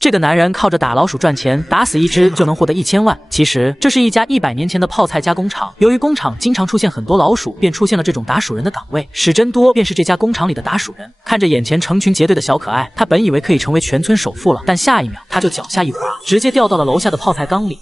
这个男人靠着打老鼠赚钱，打死一只就能获得一千万。其实这是一家一百年前的泡菜加工厂，由于工厂经常出现很多老鼠，便出现了这种打鼠人的岗位。史真多便是这家工厂里的打鼠人。看着眼前成群结队的小可爱，他本以为可以成为全村首富了，但下一秒他就脚下一滑，直接掉到了楼下的泡菜缸里。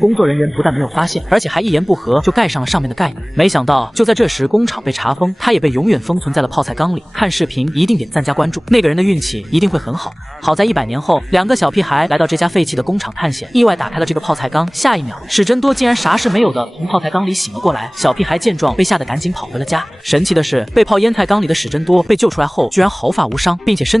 工作人员不但没有发现，而且还一言不合就盖上了上面的盖子。没想到就在这时，工厂被查封，他也被永远封存在了泡菜缸里。看视频一定点赞加关注，那个人的运气一定会很好。好在一百年后，两个小屁孩来到这家废弃的工厂探险，意外打开了这个泡菜缸。下一秒，史真多竟然啥事没有的从泡菜缸里醒了过来。小屁孩见状被吓得赶紧跑回了家。神奇的是，被泡腌菜缸里的史真多被救出来后，居然毫发无伤，并且身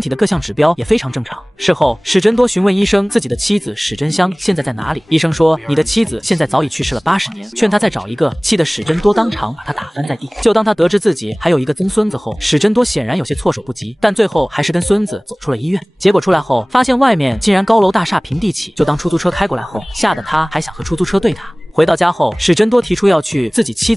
体的各项指标也非常正常。事后，史真多询问医生自己的妻子史真香现在在哪里，医生说你的妻子。现在早已去世了八十年，劝他再找一个，气得史真多当场把他打翻在地。就当他得知自己还有一个曾孙子后，史真多显然有些措手不及，但最后还是跟孙子走出了医院。结果出来后，发现外面竟然高楼大厦平地起。就当出租车开过来后，吓得他还想和出租车对打。回到家后，史真多提出要去自己妻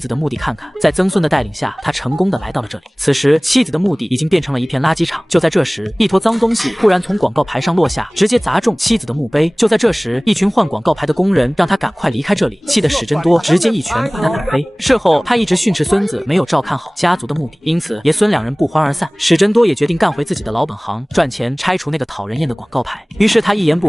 子的墓地看看。在曾孙的带领下，他成功的来到了这里。此时，妻子的墓地已经变成了一片垃圾场。就在这时，一坨脏东西突然从广告牌上落下，直接砸中妻子的墓碑。就在这时，一群换广告牌的工人让他赶快离开这里，气得史真多直接一拳把他打飞。事后，他一直训斥孙子没有照看好家族的墓地，因此爷孙两人不欢而散。史真多也决定干回自己的老本行，赚钱拆除那个讨人厌的广告牌。于是他一言不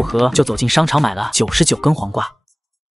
合就走进商场买了九十九根黄瓜。